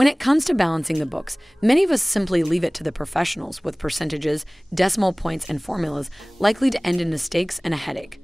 When it comes to balancing the books, many of us simply leave it to the professionals with percentages, decimal points, and formulas likely to end in mistakes and a headache.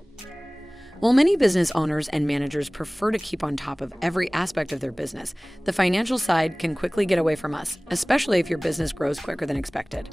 While many business owners and managers prefer to keep on top of every aspect of their business, the financial side can quickly get away from us, especially if your business grows quicker than expected.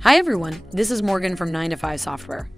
Hi everyone, this is Morgan from 9 to 5 Software.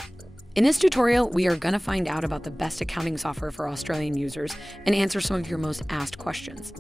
In this tutorial, we are going to find out about the best accounting software for Australian users and answer some of your most asked questions.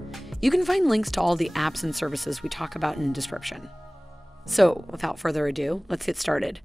You can find links to all the apps and services we talk about in the description. So, without further ado, let's get started.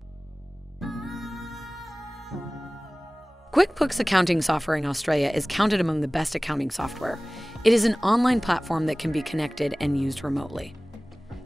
QuickBooks accounting software in Australia is counted among the best accounting software. It is an online platform that can be connected and used remotely.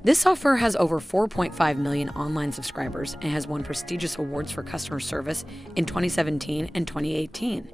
This software has over 4.5 million online subscribers and has won prestigious awards for customer service in 2017 and 2018.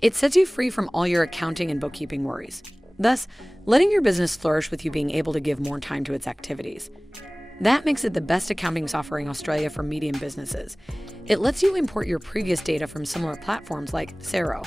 It sets you free from all your accounting and bookkeeping worries, thus, letting your business flourish with you being able to give more time to its activities. That makes it the best accounting software in Australia for medium businesses. It lets you import your previous data from similar platforms like Xero.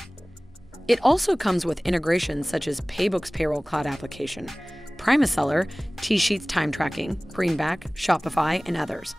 It also comes with integrations such as Paybooks Payroll Cloud application, Primaseller, TSheets Time Tracking, Greenback, Shopify, and others.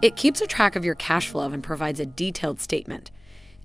It keeps a track of your cash flow and provides a detailed statement.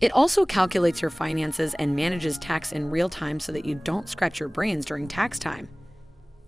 It also calculates your finances and manages tax in real time so that you don't scratch your brains during tax time.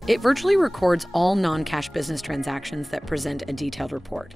It virtually records all non cash business transactions that present a detailed report.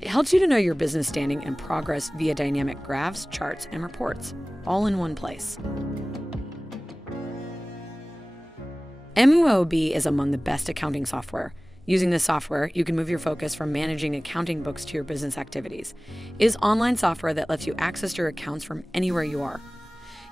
It helps you to know your business standing and progress via dynamic graphs, charts, and reports, all in one place. MYOB is among the best accounting software. Using this software, you can move your focus from managing accounting books to your business activities. It is online software that lets you access your accounts from anywhere you are.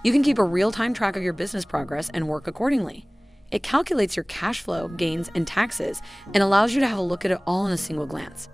You can keep a real time track of your business progress and work accordingly. It calculates your cash flow, gains, and taxes and allows you to have a look at it all in a single glance.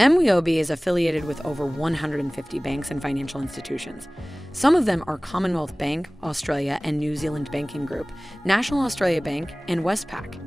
MYOB is affiliated with over 150 banks and financial institutions. Some of them are Commonwealth Bank, Australia and New Zealand Banking Group, National Australia Bank, and Westpac.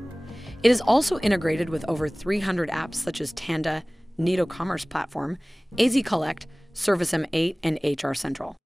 It is also integrated with over 300 apps such as Tanda, Neto Commerce Platform, Ezy Collect, Service M8, and HR Central.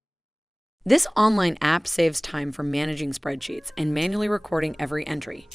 This online app saves time for managing spreadsheets and manually recording every entry.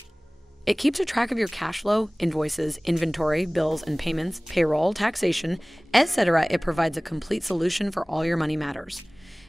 It keeps a track of your cash flow, invoices, inventory, bills and payments, payroll, taxation, etc. It provides a complete solution for all your money matters.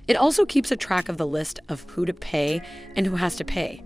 It also keeps a track of the list of who to pay and who has to pay.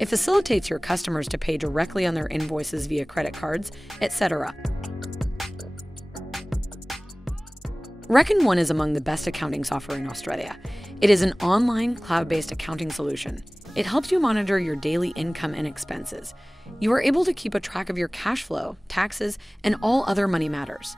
It facilitates your customers to pay directly on their invoices via credit cards, etc. Reckon One is among the best accounting software in Australia. It is an online, cloud based accounting solution. It helps you monitor your daily income and expenses. You are able to keep a track of your cash flow, taxes, and all other money matters.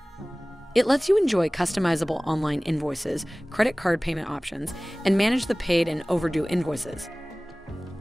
It lets you enjoy customizable online invoices, credit card payment options, and manage the paid and overdue invoices.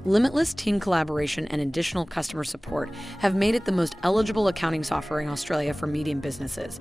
Limitless team collaboration and additional customer support have made it the most eligible accounting software in Australia for medium businesses.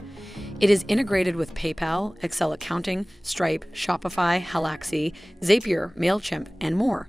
It is integrated with PayPal, Excel Accounting, Stripe, Shopify, Halaxy, Zapier, MailChimp, and more.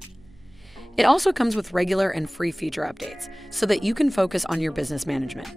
It also comes with regular and free feature updates so that you can focus on your business management.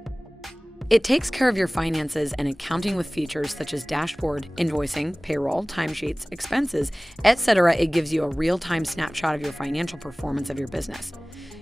It takes care of your finances and accounting with features such as dashboard, invoicing, payroll, timesheets, expenses, etc. It gives you a real-time snapshot of your financial performance of your business.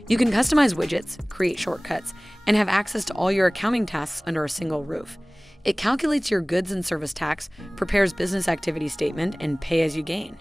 You can customize widgets, create shortcuts, and have access to all your accounting tasks under a single roof. It calculates your goods and service tax, prepares business activity statement, and pay as you gain.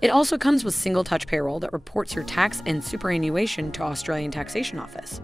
It also comes with single touch payroll that reports your tax and superannuation to Australian Taxation Office.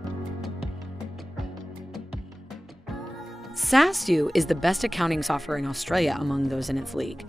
Saasu is the best accounting software in Australia among those in its league.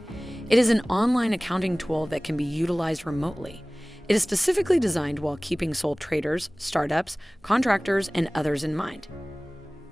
It is an online accounting tool that can be utilized remotely. It is specifically designed while keeping sole traders, startups, contractors, and others in mind.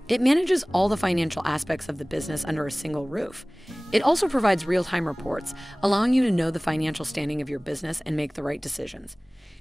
It manages all the financial aspects of the business under a single roof. It also provides real time reports, allowing you to know the financial standing of your business and make the right decisions.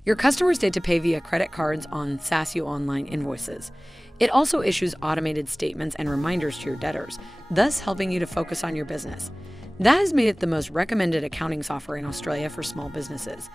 Your customers did to pay via credit cards on Saasu Online invoices. It also issues automated statements and reminders to your debtors, thus helping you to focus on your business. That has made it the most recommended accounting software in Australia for small businesses.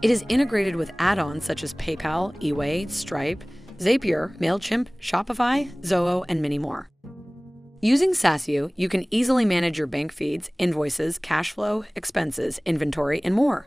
It is integrated with add ons such as PayPal, eWay, Stripe, Zapier, MailChimp, Shopify, Zoho, and many more. Using Saasu, you can easily manage your bank feeds, invoices, cash flow, expenses, inventory, and more.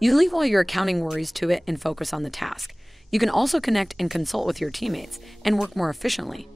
You leave all your accounting worries to it and focus on the task. You can also connect and consult with your teammates and work more efficiently.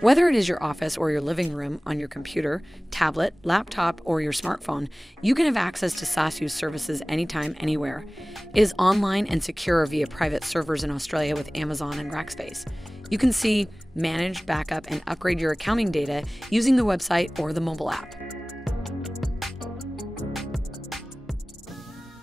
Whether it is your office or your living room on your computer, tablet, laptop, or your smartphone, you can have access to Saasu's services anytime, anywhere. It is online and secure via private servers in Australia with Amazon and Rackspace. You can see, manage, backup, and upgrade your accounting data using the website or the mobile app.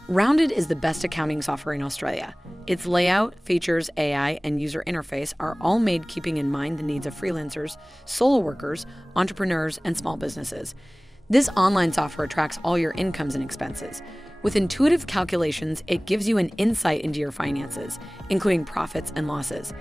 Rounded is the best accounting software in Australia. Its layout, features, AI, and user interface are all made keeping in mind the needs of freelancers, solo workers, entrepreneurs, and small businesses. This online software tracks all your incomes and expenses. With intuitive calculations, it gives you an insight into your finances, including profits and losses.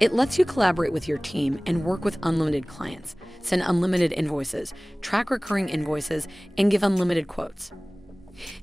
It lets you collaborate with your team and work with unlimited clients, send unlimited invoices, track recurring invoices, and give unlimited quotes.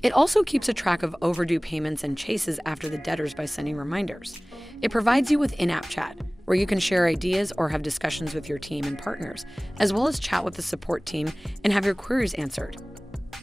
It also keeps a track of overdue payments and chases after the debtors by sending reminders. It provides you with in app chat, where you can share ideas or have discussions with your team and partners, as well as chat with the support team and have your queries answered.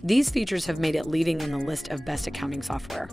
These features have made it leading in the list of best accounting software.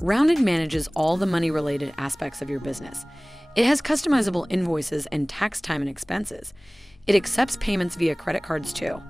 Rounded manages all the money related aspects of your business. It has customizable invoices and tax time and expenses. It accepts payments via credit cards too.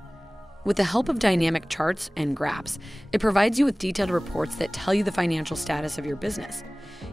With the help of dynamic charts and graphs, it provides you with detailed reports that tell you the financial status of your business.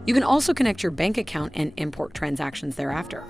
You can also connect your bank account and import transactions thereafter.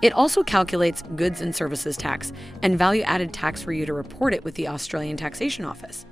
It also calculates goods and services tax and value added tax for you to report it with the Australian Taxation Office.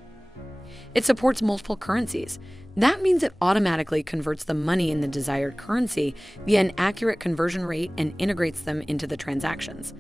It supports multiple currencies. That means it automatically converts the money in the desired currency via an accurate conversion rate and integrates them into the transactions.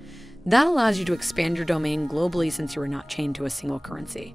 That allows you to expand your domain globally since you are not chained to a single currency.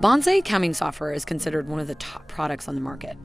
Bonsai accounting software is considered one of the top products on the market.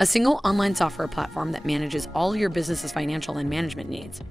A single online software platform that manages all your business's financial and management needs.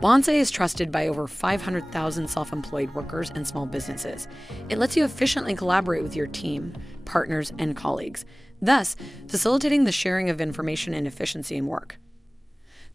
Bonsai is trusted by over 500,000 self employed workers and small businesses. It lets you efficiently collaborate with your team, partners, and colleagues, thus facilitating the sharing of information and efficiency in work.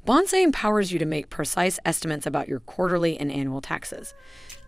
Bonsai empowers you to make precise estimates about your quarterly and annual taxes.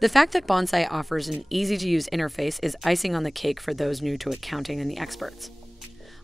The fact that Bonsai offers an easy to use interface is icing on the cake for those new to accounting and the experts.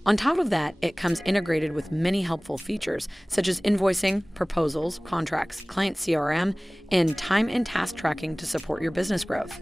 On top of that, it comes integrated with many helpful features such as invoicing, proposals, contracts, client CRM, and time and task tracking to support your business growth.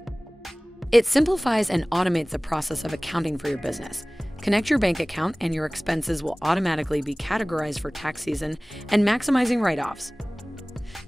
It simplifies and automates the process of accounting for your business, Connect your bank account, and your expenses will automatically be categorized for tax season and maximizing write offs.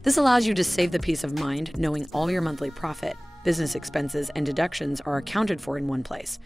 This allows you to save the peace of mind knowing all your monthly profit, business expenses, and deductions are accounted for in one place.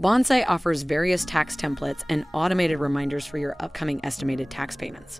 Bonsai offers various tax templates and automated reminders for your upcoming estimated tax payments.